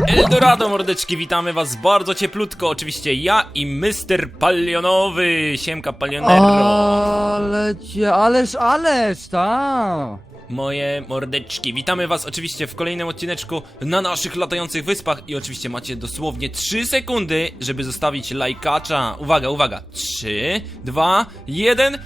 Eldorado, mordeczki, witamy was bardzo cieplutko. Oczywiście ja i Mr. Palionowy, Siemka Palionero. Ale cię, ależ, ależ, ta. Moje mordeczki, witamy was oczywiście w kolejnym odcineczku na naszych latających wyspach i oczywiście macie dosłownie 3 sekundy, żeby zostawić lajkacza. Uwaga, uwaga. 3, 2, 1...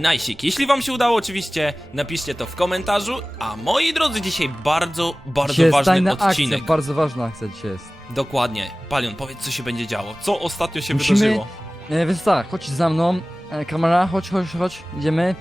Najsik. Jeśli wam się udało, oczywiście napiszcie to w komentarzu. A moi drodzy, dzisiaj bardzo, bardzo Dzisiaj jest ważny tajna odcinek. akcja, bardzo ważna akcja dzisiaj jest. Dokładnie. Palion, powiedz co się będzie działo. Co ostatnio się Musimy- wydarzyło? E, więc tak, chodź za mną, e, kamera, chodź, chodź, chodź, idziemy.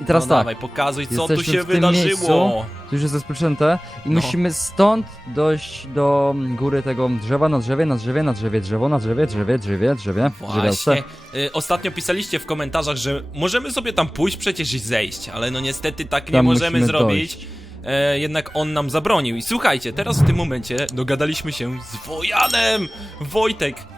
I teraz no tak, dawaj, pokazuj co tu Jesteśmy się w tym wydarzyło. miejscu. to już jest rozpoczęte i No. musimy stąd dojść do góry tego drzewa, na drzewie, na drzewie, na drzewie, drzewo, na drzewie, drzewie, drzewie, drzewie, Właśnie. Y, ostatnio pisaliście w komentarzach, że możemy sobie tam pójść przecież i zejść, ale no niestety tak nie Tam możemy musimy zrobić. dojść. E, jednak on nam zabronił. I słuchajcie, teraz w tym momencie dogadaliśmy się z Wojanem! Wojtek!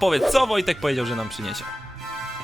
Powiedz, co Wojtek powiedział, że nam przyniesie?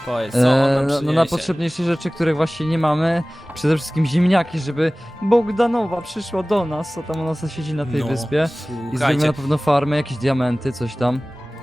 Powiedz, co on E, nam no, przyniesie? no najpotrzebniejsze rzeczy, których właśnie nie mamy. Przede wszystkim ziemniaki, żeby Bogdanowa przyszła do nas, co tam ona sobie siedzi na tej No, wyspie. I zrobimy Słuchajcie, na pewno farmę, jakieś diamenty, coś tam.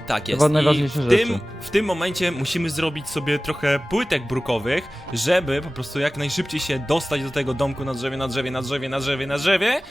Tak jest. Chyba I najważniejsze w tym, rzeczy. w tym momencie musimy zrobić sobie trochę płytek brukowych, żeby po prostu jak najszybciej się dostać do tego domku na drzewie, na drzewie, na drzewie, na drzewie, na drzewie.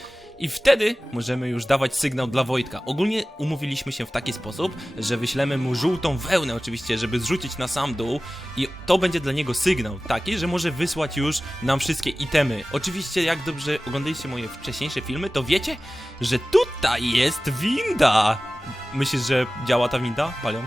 I wtedy możemy już dawać sygnał dla Wojtka. Ogólnie umówiliśmy się w taki sposób, że wyślemy mu żółtą wełnę oczywiście, żeby zrzucić na sam dół i to będzie dla niego sygnał taki, że może wysłać już nam wszystkie itemy. Oczywiście jak dobrze oglądaliście moje wcześniejsze filmy, to wiecie, że tutaj jest winda. Myślisz, że działa ta winda, Palion?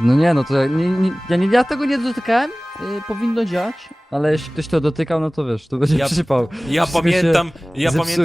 No nie, no to ja, nie, nie, ja, nie, ja tego nie dotykałem, y, powinno działać, ale jeśli ktoś to dotykał, no to wiesz, to będzie Ja- przypał. Ja Wszystko pamiętam, ja, pamię,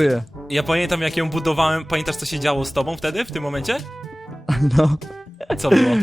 ja pamiętam jak ją budowałem. Pamiętasz co się działo z tobą wtedy, w tym momencie? No, Co było?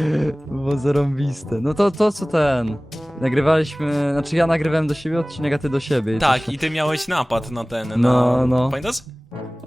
było zarąbiste. No to, to co ten, nagrywaliśmy, znaczy ja nagrywałem do siebie odcinek, a ty do siebie. Tak, i ty miałeś napad na ten. Na... No, no. Pamiętasz?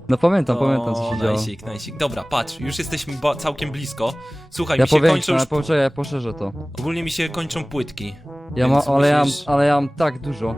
No pamiętam, pamiętam co się działo. Najsik, najsik. Dobra, patrz, już jesteśmy całkiem blisko. Słuchaj, Ja mi się powiększam, kończą. Już... poczekaj, ja poszerzę to. Ogólnie mi się kończą płytki. Ja ale ja mam, musisz- ale ja mam tak dużo.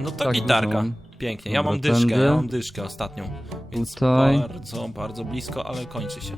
No to tak gitarka. dużo. Pięknie. Ja Dobra, mam dyszkę, tędy. ja mam dyszkę ostatnią. Więc Tutaj. bardzo, bardzo blisko, ale kończy się.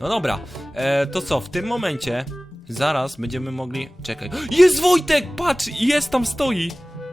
No dobra, e, to co, w tym momencie zaraz będziemy mogli. Czekaj. Jest Wojtek! Patrz! Jest tam stoi!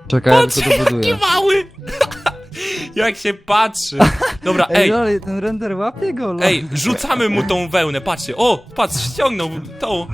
Czekaj, ja Patrz, tylko to buduję. jaki mały! Jak się patrzy! Dobra, Ej, ej, ale ten render łapie go, lo. ej, rzucamy mu tą wełnę, patrzcie. O, patrz, ściągnął tą.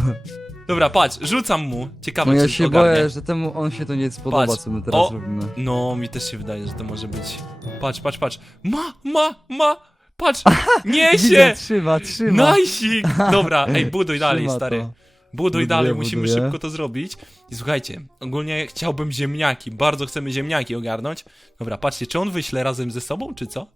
Dobra, patrz, rzucam mu. Ciekawe, No ja czy się ogarnie. boję, że temu on się to nie spodoba, Patrz. co my teraz O. robimy. No, mi też się wydaje, że to może być. Patrz, patrz, patrz. Ma, ma, ma! Patrz! Niesie! Widzę, trzyma, trzyma. Najsik! Dobra, ej, buduj dalej, Trzyma stary. to. Buduj Buduję, dalej, musimy buduję. szybko to zrobić. I słuchajcie, ogólnie chciałbym ziemniaki, bardzo chcemy ziemniaki ogarnąć. Dobra, patrzcie, czy on wyśle razem ze sobą, czy co?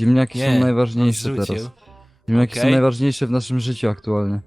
Ziemniaki Nie, są najważniejsze teraz. Ziemniaki są Okej. najważniejsze w naszym życiu aktualnie.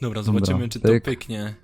Dobra, zobaczymy, czy to pyk. pyknie.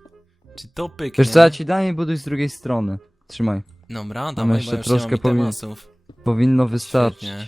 Czy to pyknie? Wiesz co, ja ci dam i buduj z drugiej strony. Trzymaj. Dobra, dawaj, jeszcze bo ja już troszkę nie mam powinien- temasów. Powinno wystarczyć. Świetnie.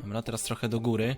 Dobra, teraz trochę do góry.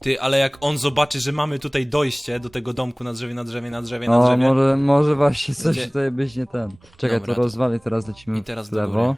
Ty, ale jak on zobaczy, że mamy tutaj dojście do tego domku na drzewie, na drzewie, na drzewie, na No, drzewie. może, może właśnie coś Będzie- tutaj być nie ten. Czekaj, Dobra, to to- rozwalę, teraz lecimy I teraz w do lewo.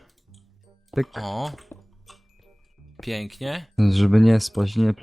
Pyk. O. Pięknie. Żeby nie spać, nie,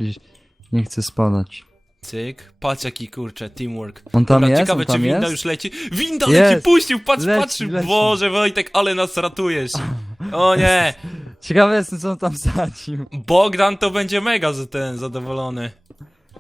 nie chcę spadać. Cyk. Patrz jaki kurczę, teamwork. On tam Dobra, jest? ciekawe On czy tam winda jest? już leci. Winda Jest! leci, puścił, patrz, Leci, patrz. leci. Boże Wojtek, ale nas ratujesz. O nie. Ciekawe jestem, co on tam sadził. Bogdan to będzie mega za ten zadowolony.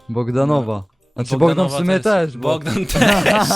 Bogdanowa. Znaczy Bogdan w Bogdanowa sumie też, bo... Bogdan też.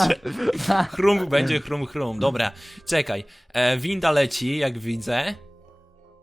chrum będzie chrum chrum. Dobra, czekaj. E, winda leci, jak widzę.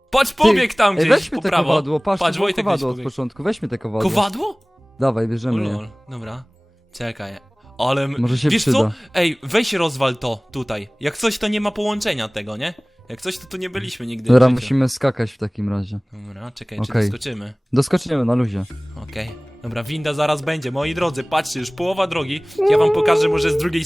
Patrz, pobieg tam Ej, gdzieś weźmy po te prawo. kowadło, patrz, Patrz, to było Wojtek kowadło gdzieś od pobiegł. początku, weźmy te kowadło. Kowadło? Dawaj, O bierzemy je. lol, dobra. Czekaj. Ale... m- Może się Wiesz przyda. co? Ej, weź rozwal to tutaj. Jak coś, to nie ma połączenia tego, nie? Jak coś, to tu nie byliśmy nigdy Dobra, w życiu. musimy skakać w takim razie. Dobra, czekaj, czy Okej. doskoczymy. Doskoczymy na luzie. Okej. Dobra, winda zaraz będzie. Moi drodzy, patrzcie, już połowa drogi. Ja wam pokażę może z drugiej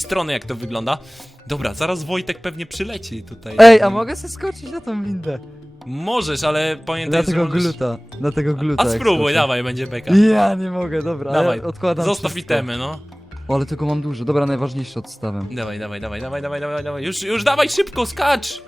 strony, jak to wygląda. Dobra, zaraz Wojtek pewnie przyleci tutaj. Ej, a mogę sobie skoczyć na tą windę? Możesz, ale pamiętaj, Na tego że możesz... gluta, na tego gluta. A jak spróbuj, skoczę. dawaj, będzie beka. Ja nie mogę, dobra, Dawaj, ja odkładam Zostaw wszystko. itemy, no. O, ale tego mam dużo, dobra, najważniejsze odstawiam. Dawaj, dawaj, dawaj, dawaj, dawaj, dawaj, dawaj. Już, już dawaj szybko, skacz!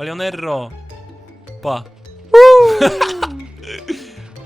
Palionerro. Pa.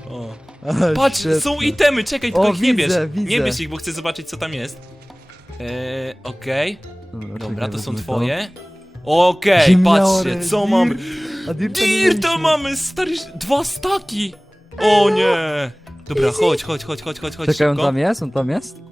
o, Patrz, świetne. są itemy, czekaj, tylko O, ich nie widzę, bierz. Nie widzę. bierz ich, bo chcę zobaczyć, co tam jest. Eee, okej. Dobra, czekaj, to są wezmę twoje. Okej, Ziemniory, patrzcie, co Dir. mamy. A Dirta nie Dirta mieliśmy. mamy, stary, dwa staki. O nie. Dobra, chodź, chodź, chodź, chodź, chodź, chodź Czekaj, on szybko. tam jest? On tam jest?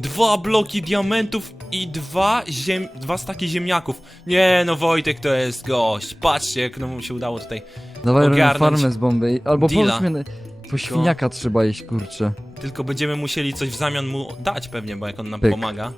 Dwa bloki diamentów i dwa ziem... dwa staki ziemniaków. Nie no, Wojtek to jest gość. Patrzcie, jak no mu się udało tutaj. Dawaj robimy Ogarnąć farmę z bomby. Albo deala. powiedzmy, po świniaka trzeba iść, kurczę. Tylko będziemy musieli coś w zamian mu dać pewnie, bo jak on nam Pyk. pomaga.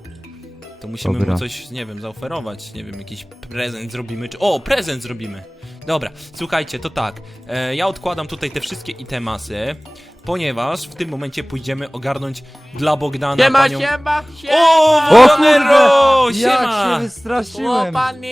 To musimy Dobra. mu coś, nie wiem, zaoferować. Nie wiem, jakiś prezent zrobimy. Czy... O, prezent zrobimy. Dobra, słuchajcie, to tak. E, ja odkładam tutaj te wszystkie itemasy, ponieważ w tym momencie pójdziemy ogarnąć dla Bogdana Siema, panią... siema, siema! O, O Wojanero! kurde! Jak Siema! się wystraszyłem! Chłopani!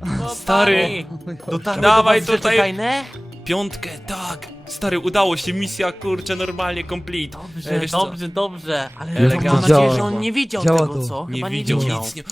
Chłopani! Stary. Dawaj tutaj. tajne? Piątkę, tak! Stary, udało się, misja, kurczę, normalnie complete. Dobrze, E, wiesz co? dobrze, dobrze, ale Elegancko. mam nadzieję, że on nie widział Działa tego, to. co? Nie Chyba widział nie widział. nic, nie...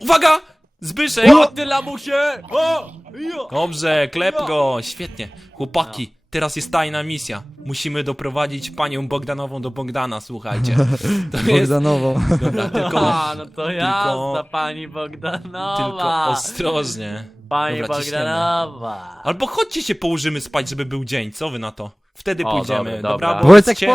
Uwaga! Zbyszek! O, ty lamusie! O! Jo! Dobrze, klep go, świetnie. Chłopaki, teraz jest tajna misja. Musimy doprowadzić panią Bogdanową do Bogdana, słuchajcie. To jest... Bogdanowo. Dobra, tylko... A, no to jazda, pani Bogdanowa! Tylko ostrożnie. Pani Dobra, ciśniemy. Bogdanowa! Albo chodźcie się położymy spać, żeby był dzień, co wy na to? Wtedy O, pójdziemy, dobra, dobra? dobra. Bo jest Wojtek ciemno.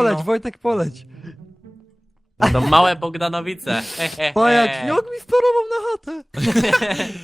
poleć, Wojtek poleć! To małe Bogdanowice. He, he, O jak, he. jak mi wparował na chatę!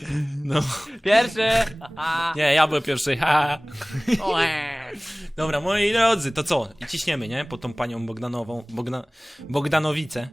No, Pierwszy! Aha. nie, ja byłem pierwszy, ha. Ue. Dobra, moi drodzy, to co? I ciśniemy, nie? Po tą panią Bogdanową, Bogna... Bogdanowicę.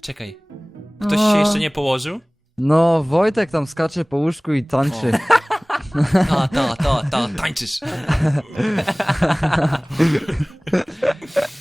Czekaj, ktoś się No. jeszcze nie położył? No, Wojtek tam skacze po łóżku i tańczy. Ta, ta, ta, ta, tańczysz.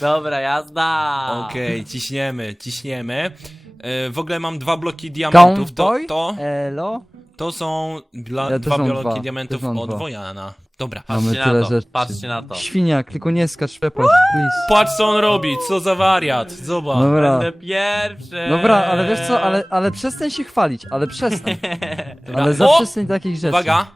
Dobra, jazda! Okej, ciśniemy, ciśniemy. E, w ogóle mam dwa bloki diamentów. To, Cowboy? to, Elo? to są dla, Ja też dwa mam bloki dwa, diamentów też mam od dwa. Wojana. Dobra. Mamy Patrzcie tyle na to, rzeczy. patrzcie na to. Świniak, tylko nie skacz przepaść, please. Patrz co on robi, co za wariat, zobacz. Dobra. Będę pierwszy! Dobra, ale wiesz co, ale, ale przestań się chwalić, ale przestań. Dobra. Ale O! zaprzestań takich rzeczy. Uwaga,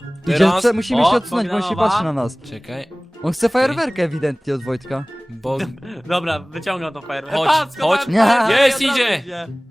Idzie, teraz... chce, musimy O, się odsunąć, bo on się Bogdanowa. patrzy na nas. Czekaj, On chce fajerwerkę ewidentnie od Wojtka. Bo... Dobra, wyciągam tą fajerę. Chodź, chodź. Nie. Jest, idzie.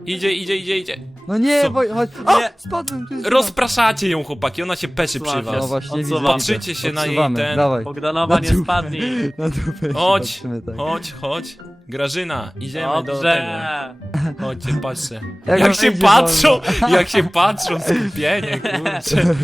Idzie, idzie, idzie, idzie. No nie, Co? Woj, chodź. O, Nie. spadłem, tu jest Rozpraszacie ją, chłopaki, ona się peszy przy Słucham No was. właśnie, widzę, Odsuwam. widzę. Patrzycie się na jej Odsuwamy, ten- Dawaj. Bogdanowa, Na nie dupę. spadnij. Na dupę się Chodź, patrzymy, tak. chodź, chodź. Grażyna, idziemy do tego. Dobrze. Chodźcie, patrzcie. Jak Jak on się idzie patrzą, jak się patrzą, skupienie, kurczę.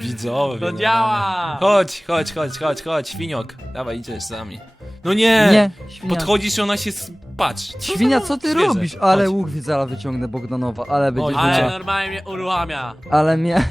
Widzowie. To no. działa! Chodź, chodź, chodź, chodź, chodź, świniok. Dawaj, idziesz z nami. No nie! Nie, świnia. Podchodzisz, ona się... s- Patrz. co za Świnia, co ty zwierzę? robisz? Ale Chodź. łuk zaraz wyciągnę Bogdanowa, ale będzie Ale normalnie mnie uruchamia. ale mnie...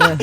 ale,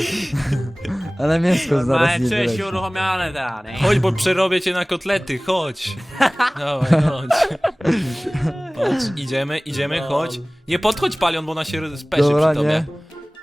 ale mięsko zaraz Normalnie nie czuję wyleci. się uruchomiony nie? Chodź, bo przerobię cię na kotlety, chodź. Dawaj, chodź. Patrz, idziemy, idziemy, No. chodź. Nie podchodź, Palion, bo ona się speszy Dobra, przy tobie. nie.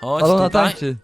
Chodź Ale ona tutaj. tańczy.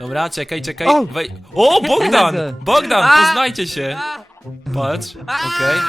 Dobra, czekaj, czekaj. O! Wej... O, Bogdan! Widzę. Bogdan, poznajcie się. A! Patrz, okej.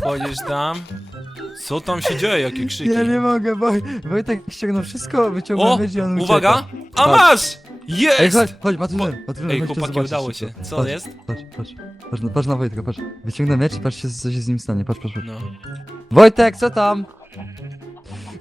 Wchodzisz tam. Co tam się dzieje, jakie krzyki? Ja nie mogę, Woj... Wojtek ściągnął wszystko, wyciągnął O, myć i on uwaga! ucieka. A Patrz. masz! Ej, Jest! chodź, chodź, Matruner, Matruner, Ej, chodź chłopaki, udało szybko. się. Co patrz, jest? Patrz, patrz, patrz, na, patrz na Wojtka, patrz. Wyciągnę miecz i patrz, się, co się z nim stanie, patrz, patrz, patrz. No. Wojtek, co tam?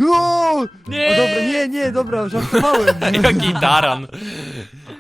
O, Nie! o dobra, nie, nie, dobra, żartowałem. Jaki taran.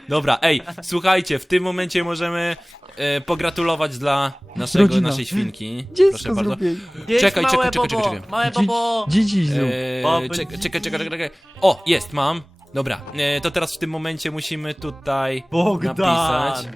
Dobra, ej, słuchajcie, w tym momencie możemy e, pogratulować dla naszego, Rodzina. naszej świnki. Dziecko zrobię. Gdzie jest Czekaj, małe czekaj, czekaj, bobo? czekaj, czekaj. Małe bobo! Dzidzi Eee, Boby czekaj, czekaj, czekaj, czekaj, czekaj. O, jest, mam. Dobra, e, to teraz w tym momencie musimy tutaj Bogdan! napisać.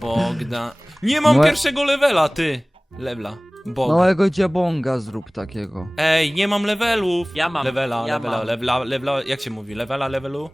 Bogdan. Nie mam Moje- pierwszego levela, ty. Levela. Bog. Małego dziabonga zrób takiego. Ej, nie mam levelów. Ja mam, Levela, ja levela, mam. levela, levela, jak się mówi? Levela, levelu?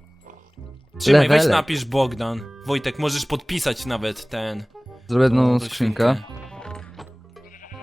Trzymaj, weź Levelek. napisz Bogdan. Wojtek, możesz podpisać nawet ten. Zrobię jedną No, skrzynkę.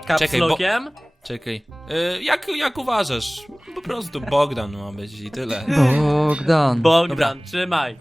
Czekaj, bo- Kapslokiem? Czekaj. E, jak, jak uważasz? Po prostu Bogdan ma być i tyle. Bogdan. Bogdan, trzymaj.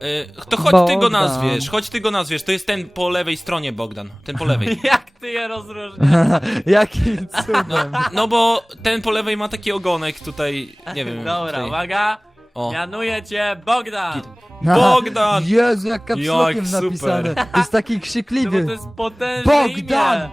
E, to chodź ty go Bogdan. nazwiesz, chodź ty go nazwiesz. To jest ten po lewej stronie Bogdan. Ten po lewej. Jak ty je rozróżniasz? Jakim cudem. No bo ten po lewej ma taki ogonek tutaj, nie wiem. Dobra, tutaj. uwaga. O. Mianuję cię Bogdan. Bogdan! Jezu, jak kapslokiem Jak super. napisane. To jest taki No bo krzykliwy. to jest potężne Bogdan! imię.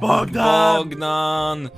Bogdan! Bogdan!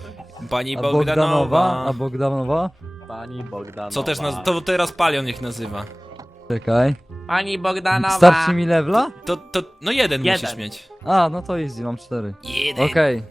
Pani A Bogdanowa? A Bogdanowa? Pani Bogdanowa. Co też naz- to teraz Palion niech nazywa. Czekaj. Pani Bogdanowa. Starczy mi levela? To, to, no jeden, Jeden. musisz mieć. A, no to easy, mam cztery. Jeden. Okej.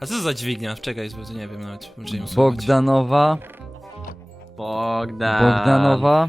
A co za dźwignia? Czekaj, bo to nie wiem nawet. Muszę ją słuchać. Bogdanowa. Bogdan. Bogdanowa.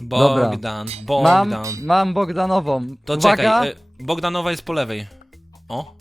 Dobra. Bogdan, Mam, Bogdan. mam Bogdanową. To Uwaga, czekaj, e, Bogdanowa jest po lewej. O,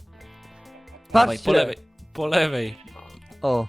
dawaj, patrzcie. po lewej. Po lewej. O,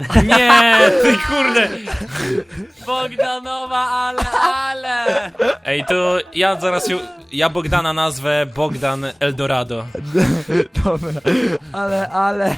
Nie, ty kurde. Bogdanowa, ale, ale! Ej, to ja zaraz się, ja Bogdana nazwę Bogdan Eldorado. dobra. Ale, ale.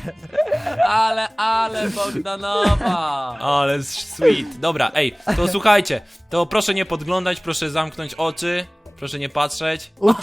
Ale, ale Bogdanowa! Ale sweet. Dobra, ej, to słuchajcie, to proszę nie podglądać, proszę zamknąć oczy, proszę nie patrzeć.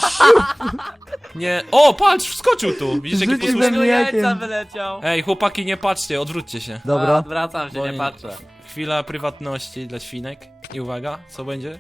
Nie, o, patrz, wskoczył tu. Widzisz, jaki Rzucił posłuszny? we No mnie. jajca Jakiem? wyleciał. Ej, chłopaki, nie patrzcie, odwróćcie się. A, Dobra. Odwracam się, Bo nie nie- patrzę. Chwila prywatności dla świnek. I uwaga, co będzie?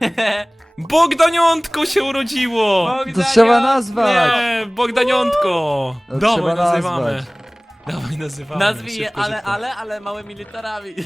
Bogdaniątko się urodziło! To trzeba nazwać. Nie, Bogdaniątko! To Dawaj, trzeba nazywamy. nazwać. Dawaj, nazywamy. Nazwij je szybko, ale, szybko. ale, ale małymi literami.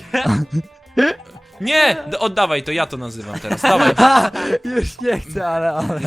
Nie, d- oddawaj, to ja to nazywam teraz. Dawaj. Ha, już nie chcę, ale, ale.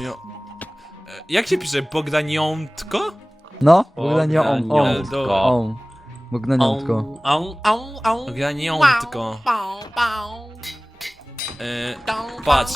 Mio- E, Jak się pisze? Bogdaniątko? No, Bogdanio, on, on. Bogdaniątko. On. Bogdaniątko. Bogdaniątko. E, patrz.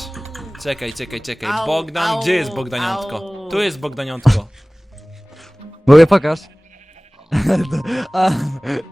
Czekaj, czekaj, czekaj. Au, Bogdan, au, gdzie jest Bogdaniątko? au. Tu jest Bogdaniątko. Mogę pokaż? A,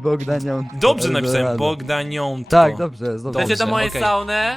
Bogdaniątko. Dobrze napisałem. Bogdaniątko. Tak, dobrze, jest dobrze. Chcecie do Dobrze, mojej okej. sauny?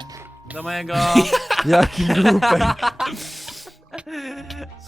Do mojego... Jaki głupek.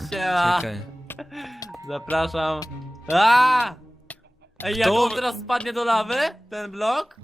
Siema. Czekaj. Zapraszam. A! Ej, jak Kto- on teraz spadnie do lawy? Ten blok?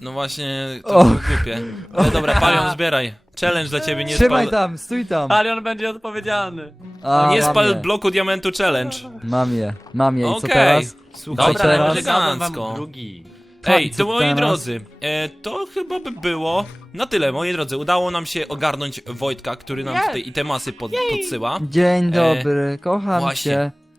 No właśnie, to Och. było głupie. Ale dobra, Palion, zbieraj. Challenge dla ciebie, nie Trzymaj spal... tam, stój tam. Alion będzie odpowiedzialny. A, Nie mam spal bloku diamentu challenge. Mam je, mam je. I co Okej. teraz? Słuchajcie, Dobra, teraz? elegancko. drugi. Ej, Co to moi teraz? drodzy, e, to chyba by było na tyle, moi drodzy. Udało nam się ogarnąć Wojtka, który nam tutaj itemasy pod, podsyła. Dzień dobry, kocham E, właśnie. cię.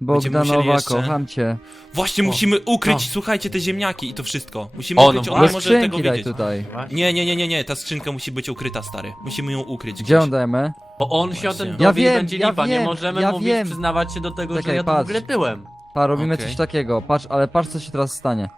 Bogdanowa, jeszcze- kocham cię. Właśnie O. musimy ukryć, O. słuchajcie, te ziemniaki i to wszystko. Musimy O, no ukryć, on właśnie. nie Do może tego skrzynki daj wiedzieć. tutaj. Nie, nie, nie, nie, nie, ta skrzynka musi być ukryta, stary. Musimy ją ukryć Gdzie gdzieś. ją dajemy? Bo on się o Właśnie. tym Ja dowie i wiem, będzie ja lipa. Nie wiem, możemy ja mówić, wiem. przyznawać się do tego, Czekaj, że ja to w patrz. ogóle tyłem. Pa, robimy Okej. coś takiego. Patrz, ale patrz co się teraz stanie.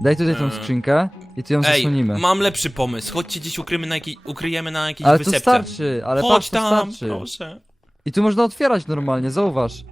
Daj tutaj tą Eee. skrzynkę i tu ją Ej, zasłonimy. mam lepszy pomysł. Chodźcie gdzieś ukrymy na jakiej, ukryjemy na jakiejś Ale to wysepce. starczy, ale Chodź patrz, to tam, starczy. proszę. I tu można otwierać normalnie, zauważ.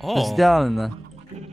To jest O, idealne.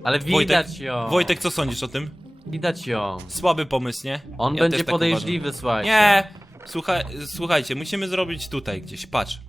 Ale widać ją. Wojtek, co sądzisz o tym? Widać ją. Słaby pomysł, nie? On Ja będzie tak podejrzliwy, słuchajcie. Nie! Słuchaj, słuchajcie, musimy zrobić tutaj gdzieś, patrz.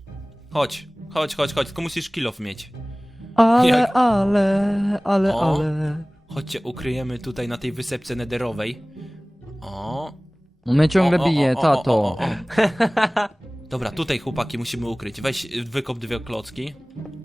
Chodź, chodź, chodź, chodź, tylko musisz kilof mieć. Ale, Jak- ale, ale, O. ale. Chodźcie, ukryjemy tutaj na tej wysepce nederowej. O. On mnie ciągle o, o, bije, o, o, tato. o, o, o. Dobra, tutaj chłopaki musimy ukryć. Weź, y, wykop dwie klocki.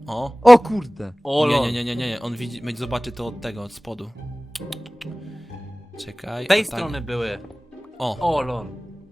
O. O kurde. O, Nie, lol. nie, nie, nie, nie, on widzi, będzie zobaczy to od tego, od spodu. Czekaj. Z tej tak. strony były. O, O, lol.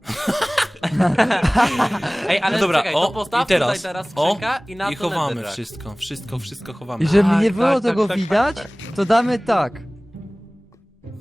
Ej, ale no dobra, czekaj, o, to postaw i teraz, tutaj teraz o, skrzynka i na i to chowamy netherrack. wszystko, wszystko, wszystko chowamy. I żeby Tak, nie było tak, tego tak, tak, widać, tak, to damy tak.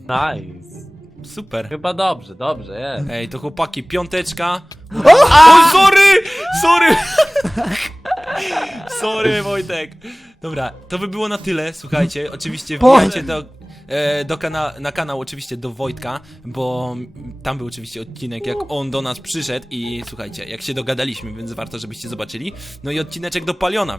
Nice. Super. Chyba dobrze, dobrze, jest. Ej, to chłopaki, piąteczka. O, sorry! Sorry! sorry, Wojtek. Dobra, to by było na tyle, słuchajcie. Oczywiście wbijajcie do, e, do kana na kanał oczywiście do Wojtka, bo tam był oczywiście odcinek, jak on do nas przyszedł i słuchajcie, jak się dogadaliśmy, więc warto, żebyście zobaczyli. No i odcineczek do Paliona,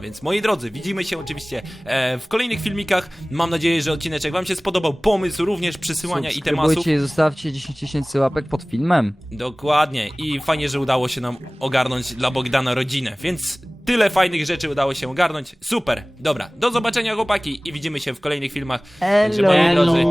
więc moi drodzy, widzimy się oczywiście e, w kolejnych filmikach. Mam nadzieję, że odcineczek wam się spodobał. Pomysł również przysyłania i tematów. I zostawcie 10 tysięcy łapek pod filmem. Dokładnie. I fajnie, że udało się nam ogarnąć dla Bogdana rodzinę. Więc tyle fajnych rzeczy udało się ogarnąć. Super. Dobra, do zobaczenia chłopaki i widzimy się w kolejnych filmach. Także moi Elo. drodzy,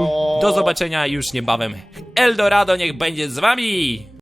do zobaczenia już niebawem. Eldorado niech będzie z wami!